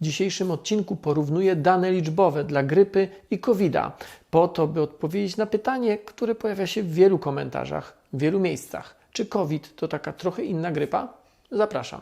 W dzisiejszym odcinku porównuję dane liczbowe dla grypy i COVID-a, po to, by odpowiedzieć na pytanie, które pojawia się w wielu komentarzach, w wielu miejscach. Czy COVID to taka trochę inna grypa? Zapraszam.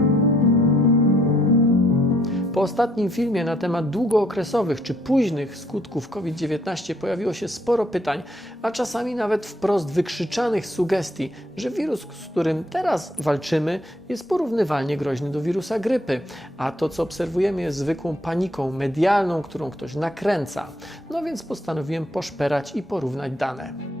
Po ostatnim filmie na temat długookresowych czy późnych skutków COVID-19 pojawiło się sporo pytań, a czasami nawet wprost wykrzyczanych sugestii, że wirus, z którym teraz walczymy, jest porównywalnie groźny do wirusa grypy, a to, co obserwujemy, jest zwykłą paniką medialną, którą ktoś nakręca. No więc postanowiłem poszperać i porównać dane.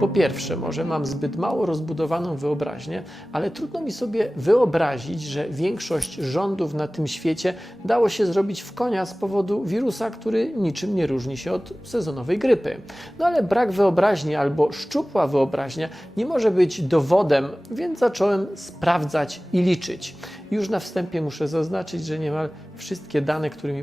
Po pierwsze, może mam zbyt mało rozbudowaną wyobraźnię, ale trudno mi sobie wyobrazić, że większość rządów na tym świecie dało się zrobić w konia z powodu wirusa, który niczym nie różni się od sezonowej grypy. No ale brak wyobraźni albo szczupła wyobraźnia nie może być dowodem, więc zacząłem sprawdzać i liczyć. Już na wstępie muszę zaznaczyć, że niemal wszystkie dane, którymi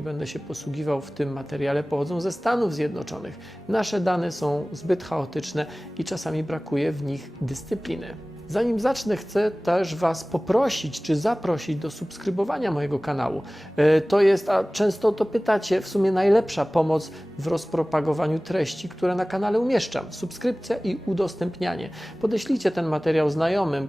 będę się posługiwał w tym materiale, pochodzą ze Stanów Zjednoczonych. Nasze dane są zbyt chaotyczne i czasami brakuje w nich dyscypliny. Zanim zacznę, chcę też Was poprosić czy zaprosić do subskrybowania mojego kanału. E, To jest, a często to pytacie, w sumie najlepsza pomoc w rozpropagowaniu treści, które na kanale umieszczam. Subskrypcja i udostępnianie. Podeślijcie ten materiał znajomym,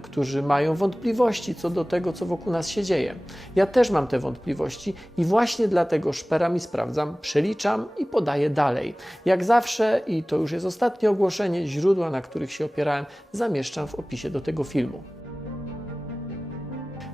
którzy mają wątpliwości co do tego, co wokół nas się dzieje. Ja też mam te wątpliwości i właśnie dlatego szperam i sprawdzam, przeliczam i podaję dalej. Jak zawsze, i to już jest ostatnie ogłoszenie, źródła, na których się opierałem, zamieszczam w opisie do tego filmu.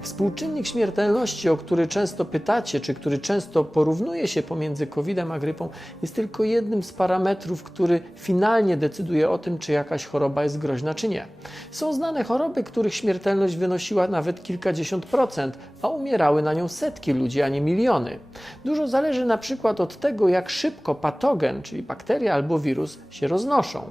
Współczynnik śmiertelności, o który często pytacie, czy który często porównuje się pomiędzy COVID-em a grypą, jest tylko jednym z parametrów, który finalnie decyduje o tym, czy jakaś choroba jest groźna, czy nie. Są znane choroby, których śmiertelność wynosiła nawet kilkadziesiąt procent, a umierały na nią setki ludzi, a nie miliony. Dużo zależy na przykład od tego, jak szybko patogen, czyli bakteria albo wirus, się roznoszą.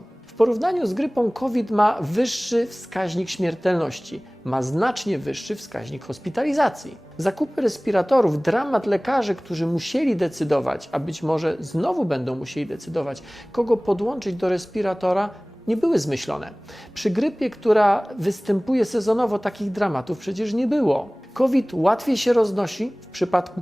W porównaniu z grypą COVID ma wyższy wskaźnik śmiertelności, ma znacznie wyższy wskaźnik hospitalizacji. Zakupy respiratorów, dramat lekarzy, którzy musieli decydować, a być może znowu będą musieli decydować, kogo podłączyć do respiratora, nie były zmyślone. Przy grypie, która występuje sezonowo, takich dramatów przecież nie było. COVID łatwiej się roznosi, w przypadku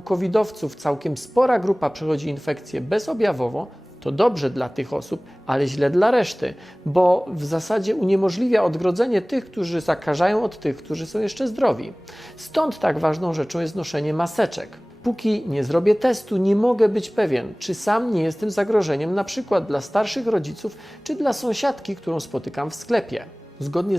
covidowców całkiem spora grupa przechodzi infekcję bezobjawowo, to dobrze dla tych osób, ale źle dla reszty, bo w zasadzie uniemożliwia odgrodzenie tych, którzy zakażają od tych, którzy są jeszcze zdrowi. Stąd tak ważną rzeczą jest noszenie maseczek. Póki nie zrobię testu, nie mogę być pewien, czy sam nie jestem zagrożeniem na przykład dla starszych rodziców czy dla sąsiadki, którą spotykam w sklepie. Zgodnie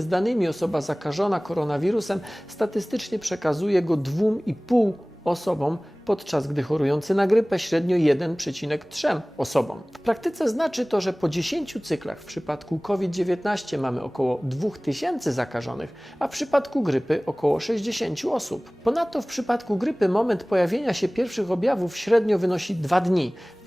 z danymi osoba zakażona koronawirusem statystycznie przekazuje go 2,5 osobom, podczas gdy chorujący na grypę średnio 1,3 osobom. W praktyce znaczy to, że po 10 cyklach w przypadku COVID-19 mamy około 2000 zakażonych, a w przypadku grypy około 60 osób. Ponadto w przypadku grypy moment pojawienia się pierwszych objawów średnio wynosi 2 dni, w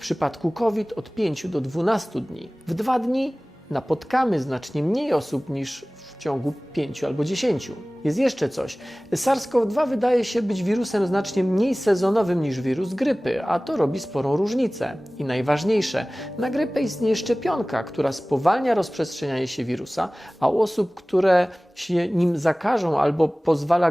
przypadku COVID od 5 do 12 dni. W 2 dni napotkamy znacznie mniej osób niż w ciągu 5 albo 10. Jest jeszcze coś. SARS-CoV-2 wydaje się być wirusem znacznie mniej sezonowym niż wirus grypy, a to robi sporą różnicę. I najważniejsze, na grypę istnieje szczepionka, która spowalnia rozprzestrzenianie się wirusa, a u osób, które się nim zakażą albo pozwala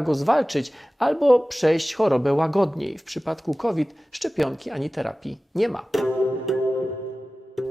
go zwalczyć, albo przejść chorobę łagodniej. W przypadku COVID szczepionki ani terapii nie ma.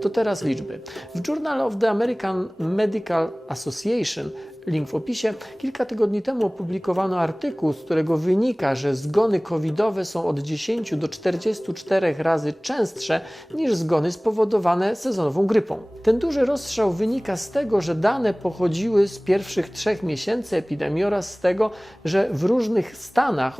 To teraz liczby. W Journal of the American Medical Association, link w opisie, kilka tygodni temu opublikowano artykuł, z którego wynika, że zgony covidowe są od 10 do 44 razy częstsze niż zgony spowodowane sezonową grypą. Ten duży rozstrzał wynika z tego, że dane pochodziły z pierwszych trzech miesięcy epidemii oraz z tego, że w różnych stanach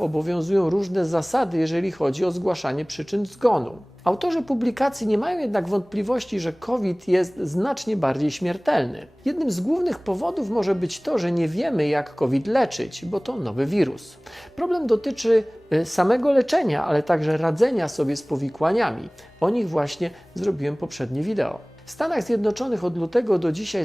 obowiązują różne zasady, jeżeli chodzi o zgłaszanie przyczyn zgonu. Autorzy publikacji nie mają jednak wątpliwości, że COVID jest znacznie bardziej śmiertelny. Jednym z głównych powodów może być to, że nie wiemy, jak COVID leczyć, bo to nowy wirus. Problem dotyczy y, samego leczenia, ale także radzenia sobie z powikłaniami. O nich właśnie zrobiłem poprzednie wideo. W Stanach Zjednoczonych od lutego do dzisiaj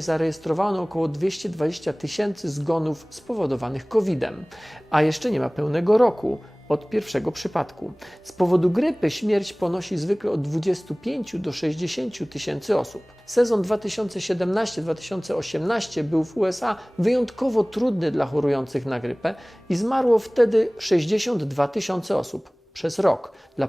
zarejestrowano około 220 tysięcy zgonów spowodowanych COVID-em, a jeszcze nie ma pełnego roku. Od pierwszego przypadku. Z powodu grypy śmierć ponosi zwykle od 25 do 60 tysięcy osób. Sezon 2017-2018 był w USA wyjątkowo trudny dla chorujących na grypę i zmarło wtedy 62 tysiące osób przez rok. Dla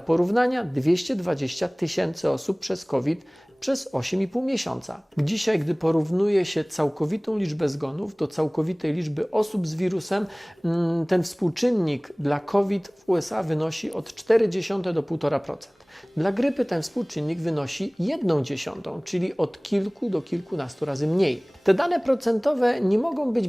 porównania 220 tysięcy osób przez COVID przez 8,5 miesiąca. Dzisiaj, gdy porównuje się całkowitą liczbę zgonów do całkowitej liczby osób z wirusem, mm, ten współczynnik dla COVID w USA wynosi od 0,4 do 1,5%. Dla grypy ten współczynnik wynosi 1 dziesiątą, czyli od kilku do kilkunastu razy mniej. Te dane procentowe nie mogą być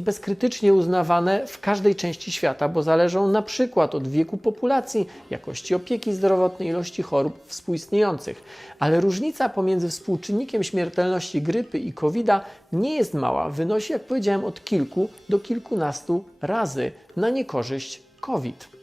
bezkrytycznie uznawane w każdej części świata, bo zależą na przykład od wieku populacji, jakości opieki zdrowotnej, ilości chorób współistniejących. Ale różnica pomiędzy współczynnikiem śmiertelności grypy i COVID-a nie jest mała. Wynosi, jak powiedziałem, od kilku do kilkunastu razy na niekorzyść COVID.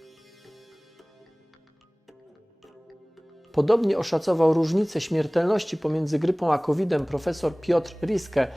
Podobnie oszacował różnicę śmiertelności pomiędzy grypą a COVID-em profesor Piotr Riske,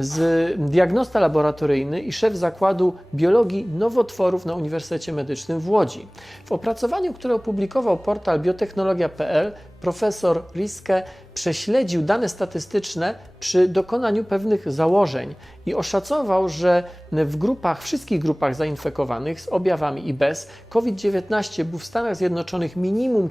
z diagnosta laboratoryjny i szef zakładu biologii nowotworów na Uniwersytecie Medycznym w Łodzi. W opracowaniu, które opublikował portal biotechnologia.pl, profesor Riske prześledził dane statystyczne przy dokonaniu pewnych założeń i oszacował, że w grupach, wszystkich grupach zainfekowanych z objawami i bez, COVID-19 był w Stanach Zjednoczonych minimum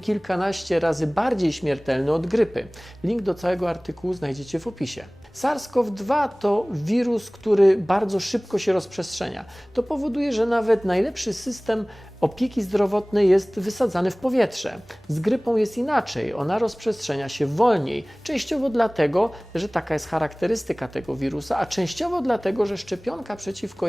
kilkanaście razy bardziej śmiertelny od grypy. Link do całego artykułu znajdziecie w opisie. SARS-CoV-2 to wirus, który bardzo szybko się rozprzestrzenia. To powoduje, że nawet najlepszy system opieki zdrowotnej jest wysadzany w powietrze. Z grypą jest inaczej, ona rozprzestrzenia się wolniej, częściowo dlatego, że taka jest charakterystyka tego wirusa, a częściowo dlatego, że szczepionka przeciwko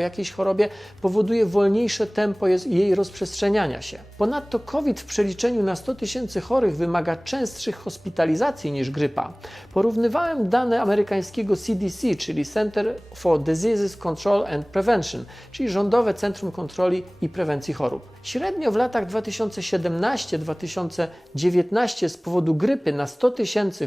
jakiejś chorobie powoduje wolniejsze tempo jej rozprzestrzeniania się. Ponadto COVID w przeliczeniu na 100 tysięcy chorych wymaga częstszych hospitalizacji niż grypa. Porównywałem dane amerykańskiego CDC, czyli Center for Diseases Control and Prevention, czyli Rządowe Centrum Kontroli i Prewencji Chorób. Średnio w latach 2017-2019 z powodu grypy na 100 tysięcy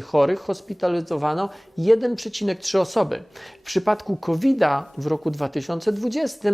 chorych hospitalizowano 1,3 osoby. W przypadku COVID-a w roku 2020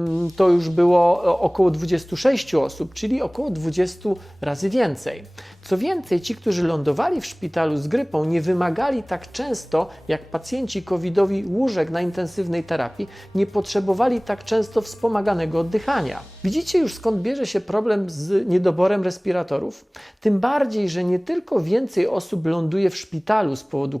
to już było około 26 osób, czyli około 20 razy więcej. Co więcej, ci, którzy lądowali w szpitalu z grypą, nie wymagali tak często jak pacjenci covidowi łóżek na intensywnej terapii, nie potrzebowali tak często wspomaganego oddychania. Widzicie już skąd bierze się problem z niedoborem respiratorów? Tym bardziej, że nie tylko więcej osób ląduje w szpitalu z powodu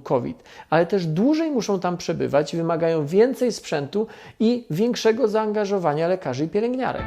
COVID, ale też dłużej muszą tam przebywać, wymagają więcej sprzętu i większego zaangażowania lekarzy i pielęgniarek.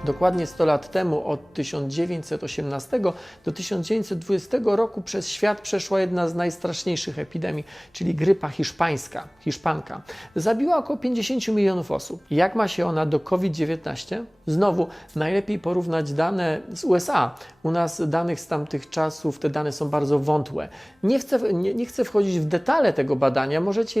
Dokładnie 100 lat temu, od 1918 do 1920 roku, przez świat przeszła jedna z najstraszniejszych epidemii, czyli grypa hiszpańska, hiszpanka. Zabiła około 50 milionów osób. Jak ma się ona do COVID-19? Znowu, najlepiej porównać dane z USA. U nas danych z tamtych czasów, te dane są bardzo wątłe. Nie chcę, nie, nie chcę wchodzić w detale tego badania, możecie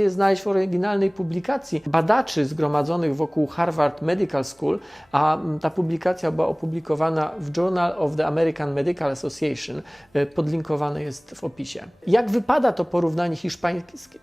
je znaleźć w oryginalnej publikacji badaczy zgromadzonych wokół Harvard Medical School, a ta publikacja była opublikowana w Journal of the American Medical Association. E, podlinkowane jest w opisie. Jak wypada to porównanie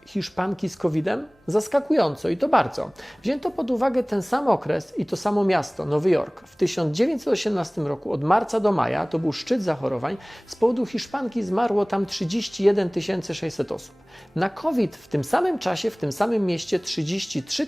hiszpanki z COVID-em? Zaskakująco i to bardzo. Wzięto pod uwagę ten sam okres i to samo miasto, Nowy Jork. W 1918 roku od marca do maja, to był szczyt zachorowań, z powodu Hiszpanki zmarło tam 31 600 osób. Na COVID w tym samym czasie, w tym samym mieście 33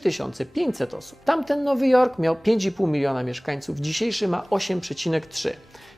500 osób. Tamten Nowy Jork miał 5,5 miliona mieszkańców, dzisiejszy ma 8,3.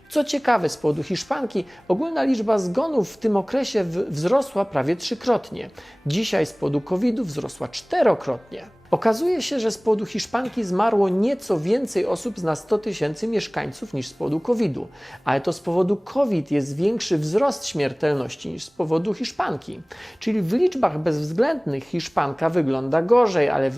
Co ciekawe, z powodu Hiszpanki ogólna liczba zgonów w tym okresie wzrosła prawie trzykrotnie. Dzisiaj z powodu COVID-u wzrosła czterokrotnie. Okazuje się, że z powodu Hiszpanki zmarło nieco więcej osób na 100 tysięcy mieszkańców niż z powodu COVID-u, ale to z powodu COVID jest większy wzrost śmiertelności niż z powodu Hiszpanki. Czyli w liczbach bezwzględnych Hiszpanka wygląda gorzej, ale w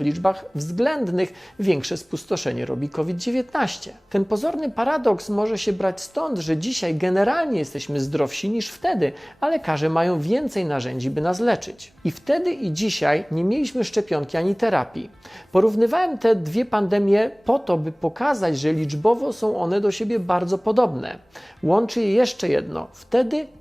liczbach względnych większe spustoszenie robi COVID-19. Ten pozorny paradoks może się brać stąd, że dzisiaj generalnie jesteśmy zdrowsi niż wtedy, a lekarze mają więcej narzędzi, by nas leczyć. I wtedy i dzisiaj nie mieliśmy szczepionki ani terapii. Porównywałem te dwie pandemie po to, by pokazać, że liczbowo są one do siebie bardzo podobne. Łączy je jeszcze jedno. Wtedy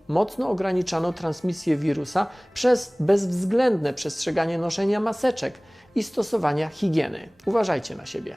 mocno ograniczano transmisję wirusa przez bezwzględne przestrzeganie noszenia maseczek i stosowania higieny. Uważajcie na siebie.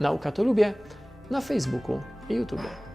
Nauka to lubię na Facebooku i YouTube.